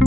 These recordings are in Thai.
สวัส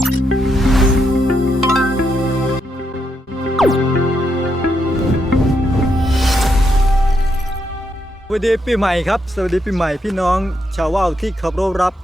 ดีปีใหม่ครับ สวัสดีปีใหม่พี่น้องชาวว่าวที่เคารพรับ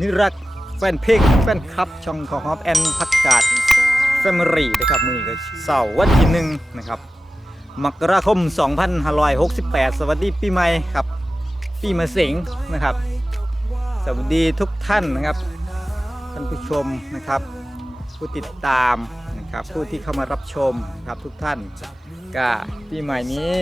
นิรักแฟนเพลงแฟนคลับ ช่องของฮอปแอนพักกาดแฟมิลี่นะครับมือนี้ก็เสาร์วันที่หนึ่งนะครับมกราคม 2568 สวัสดีปีใหม่ครับ ปีมะเสงนะครับ สวัสดีทุกท่านนะครับ ท่านผู้ชมนะครับ ผู้ติดตามนะครับผู้ที่เข้ามารับชมครับทุกท่านก็ปีใหม่นี้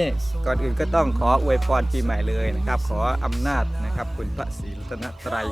ก่อนอื่นก็ต้องขออวยพรปีใหม่เลยนะครับ ขออำนาจนะครับคุณพระศรีรัตนตรัย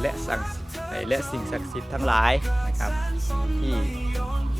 และสังและสิ่งศักดิ์สิทธิ์ทั้งหลายนะครับ ที่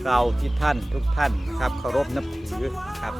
เราที่ท่านทุกท่านนะครับเคารพนับถือนะครับ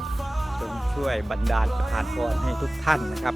จงช่วยบันดาลประทานพรให้ทุกท่านนะครับ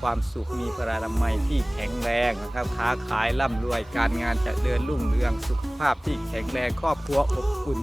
ความสุขมีพรานามัยที่แข็งแรงนะครับค้าขายร่ำรวยการงานเจะเดินรุ่งเรืองสุขภาพที่แข็งแรงครอบครัวอบอุ่น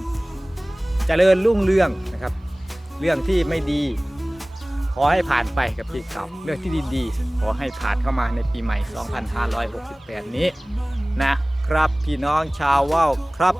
เจริญรุ่งเรืองนะครับ เรื่องที่ไม่ดี ขอให้ผ่านไปกับปีเก่าเรื่องที่ดีๆ ขอให้ผ่านเข้ามาในปีใหม่ 2568 นี้นะครับพี่น้องชาวว่าวครับ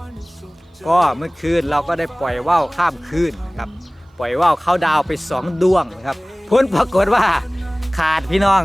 ก็เมื่อคืนเราก็ได้ปล่อยว่าวข้ามคืนนะครับ ปล่อยว่าวเข้าดาวไปสองดวงนะครับผลปรากฏว่า ขาดพี่น้อง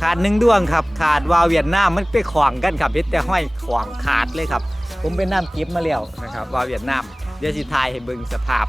ขาดหนึ่งดวงครับ ขาดวาวเวียดนามมันไปขวางกันครับเฮ็ดแต่ห้อยขวางขาดเลยครับ ผมไปน้ำก็บมาแล้วนะครับวาวเวียดนามเดี๋ยวสิทายให้เบิ่งสภาพ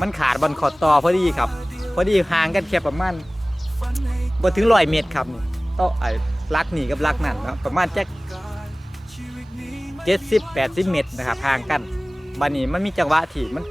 มันขาดบอลขอต่อพอดีครับ พอดีห่างกันแค่ประมาณบ่ถึงร้อยเมตรครับนี่โต๊ะไอ้ลักหนีกับลักนั่นเนาะประมาณจักเจ็ดสิบแปดสิบเมตรนะครับห่างกันบันนี้มันมีจังหวะที่มัน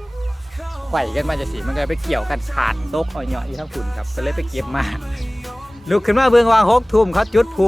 ไข่กันมาจะสีมันก็เลยไปเกี่ยวกันขาดโต๊ะอ่อยเหยาะอยู่ทั้งฝุ่นครับก็เลยไปเก็บมาลุกขึ้นมาเบื้องวางหกทุ่มเขาจุดพลุ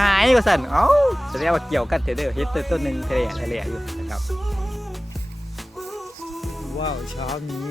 หายก็สั่นเอ้าแสดงว่าเกี่ยวกันเถอะเด้อเฮ็ดต้นต้นหนึ่งทะเลทะเลอยู่นะครับว้าวเช้านี้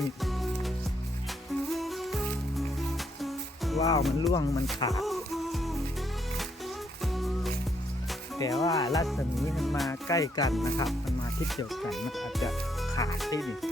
ว้าวมันล่วงมันขาด แต่ว่ารัศมีมันมาใกล้กันนะครับ มันมาทิศเดียวกันมันอาจจะขาดที่นี่หรือ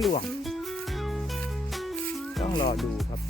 หลวง ต้องรอดูครับ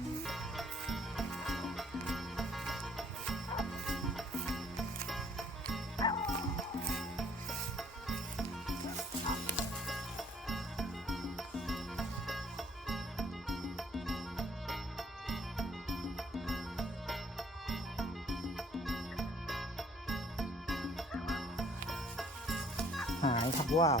หายครับว้าว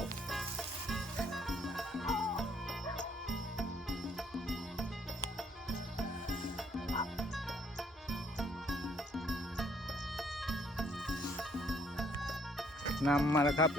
นำมาแล้วครับ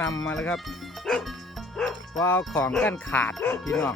นำมาแล้วครับว้าวของกันขาดพี่น้อง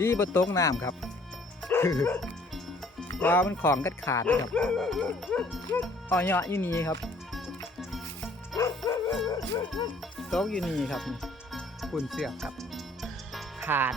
ดีบนโต๊ะน้ำครับว้าวมันของกันขาดครับอ่อยเยาะอยู่นี่ครับ ต๊ะอยู่นี่ครับนี่คุณเสือกครับ ขาด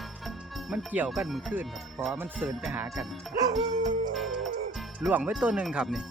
มันเกี่ยวกันมือขึ้นครับเพราะมันเสินไปหากันหลวงไว้ตัวหนึ่งครับนี่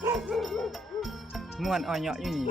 นวนออยเหยาะอยู่นี่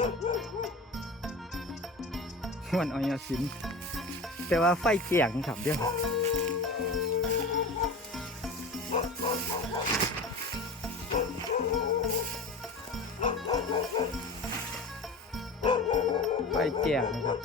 นวนออยเหยาะสินแต่ว่าไฟเจียงครับเดี๋ยว ไฟเจียงนะครับ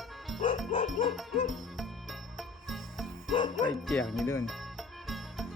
ไฟเจียงนี่เดิน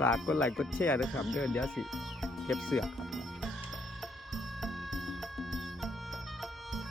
ฝากกดไลค์กดแชร์ด้วยครับเดินเดี๋ยวสิเก็บเสือกครับ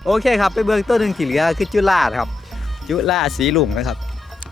โอเคครับไปเบิ่งต้นหนึ่งที่เหลือคือจุฬาครับ จุฬาสีลุงนะครับ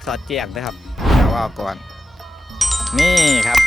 สอดแจ้งนะครับเอาว่าก่อน นี่ครับ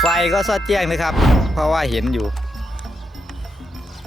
ไฟก็สอดแจ้งนะครับ เพราะว่าเห็นอยู่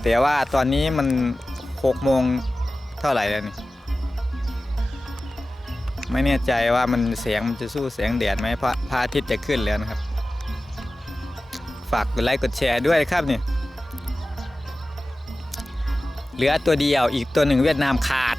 แต่ว่าตอนนี้มันหกโมง เท่าไหร่แล้วนี่ ไม่แน่ใจว่ามันแสงมันจะสู้แสงแดดไหมเพราะพระอาทิตย์จะขึ้นแล้วนะครับ ฝากกดไลค์กดแชร์ด้วยครับนี่เหลือตัวเดียวอีกตัวหนึ่งเวียดนามขาด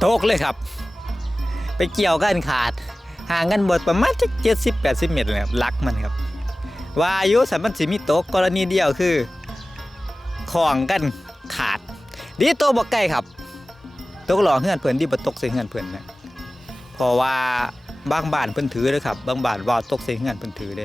โตกเลยครับ ไปเกี่ยวกันขาด ห่างกันบดประมาณจะเจ็ดสิบแปดสิบเมตรเลยครับลักมันครับวายุสัมพันธ์สิมีตกกรณีเดียวคือของกันขาดดีตัวบอกไก่ครับ ตกหล่อเฮือนเพิ่นที่บ่ตกใส่เฮือนเพิ่นนะเพราะว่าบางบ้านเพิ่นถือเด้อครับบางบ้านว่าตกใส่เฮือนเพิ่นถือเด้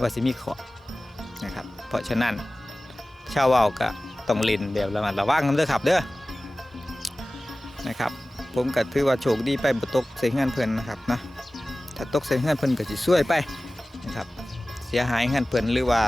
ว่าสิมีเคราะห์นะครับ เพราะฉะนั้นชาวว่าวก็ต้องเล่นแบบระมัดระวังนำเด้อครับเด้อนะครับ ผมก็ถือว่าโชคดีไปบ่ตกใส่เฮือนเพิ่นนะครับนะถ้าตกใส่เฮือนเพิ่นก็สิซวยไปนะครับ เสียหายเฮือนเพิ่นหรือว่า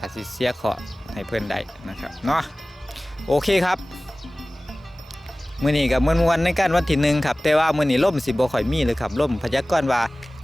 อาจสิเสียเคราะห์ให้เพิ่นได้นะครับเนาะโอเคครับ มื่อนี้กับมวนวันในการวันที่หนึ่งครับแต่ว่ามื่อนี้ล่มสิบ่ค่อยมีเลยครับล่มพยากรณ์ว่า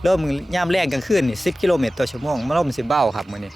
ล่มยามแรงกลางคืนนี่10กิโลเมตรต่อชั่วโมงมาล่มสิเบ้าครับมื่อนี้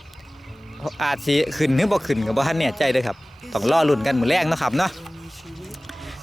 อาจสิขึ้นหรือบ่ขึ้นก็บ่ทันแน่ใจเด้อครับต้องรอลุ้นกันมื้อแรงนะครับเนาะ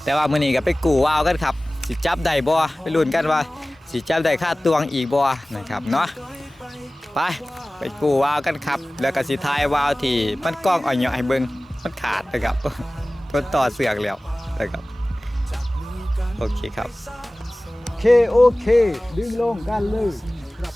แต่ว่ามื่อนี้ก็ไปกู้วาวกันครับสิจับได้บ่ไปลุ้นกันว่าสิจับได้ค่าตวงอีกบ่นะครับเนาะไปไปกู้วาวกันครับ แล้วก็สิทายวาวที่มันกล้องอ่อยเหยาะให้เบิ่งมันขาดนะครับทนต่อเสือกแล้วนะครับ โอเคครับโอเคโอเค ดึงลงกันเลยครับ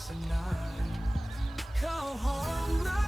ข้าวหอมรั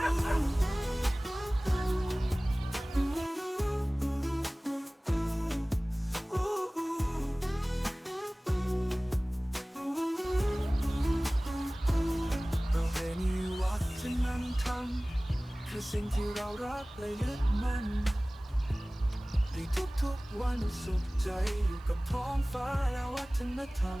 ทุกวันสุขใจอยู่กับท้องฟ้าและวัฒนธรรม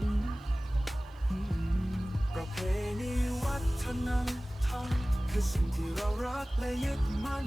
ประเพณีวัฒนธรรมคือสิ่งที่เรารักและยึดมั่น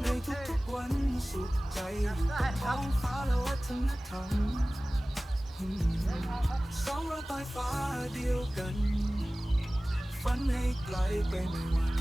ในทุกๆวันสุขใจอยู่กับท้องฟ้าและวัฒนธรรมสองเราใต้ฟ้าเดียวกัน ฝันให้ไกลไปไม่วัน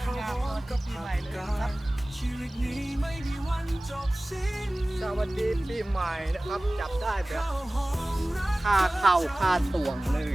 เขาหอมกับผักกาด ชีวิตนี้ไม่มีวันจบสิ้นสวัสดีปีใหม่นะครับ จับได้แบบข้าวหอมรักคาเข่าคาตวงเลย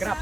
ครับ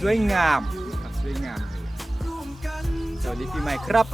สวยงามครับสวยงามเลยร่วมกันสวัสดีปีใหม่ครับ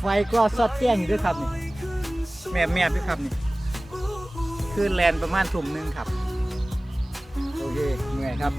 ไฟก็สอดแจ้งอยู่ด้วยครับนี่แมบแมบด้วยครับนี่คือแลนประมาณทุ่มหนึงครับ โอเคเหนื่อยครับ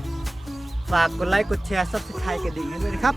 ฝากกดไลค์กดแชร์ซับสไครต์กระดิ่งให้ด้วยนะครับ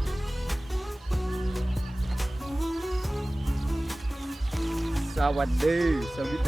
สวัสดี สวัสดี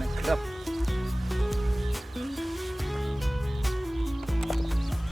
นะครับ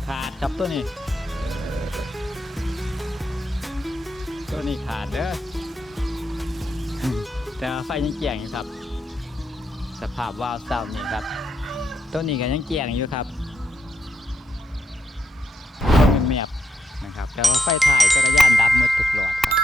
ขาดครับตัวนี้ ตัวนี้ขาดเด้อแต่ไฟยังเกี่ยงอยู่ครับ สภาพวาวเศร้านี่ครับ ตัวนี้ก็ยังเกี่ยงอยู่ครับก็เมียบนะครับ แต่ว่าไฟถ่ายจักรยานดับมืดทุกหลอดครับ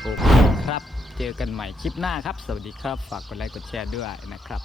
โอเคครับ เจอกันใหม่คลิปหน้าครับ สวัสดีครับ ฝากกดไลค์กดแชร์ด้วยนะครับ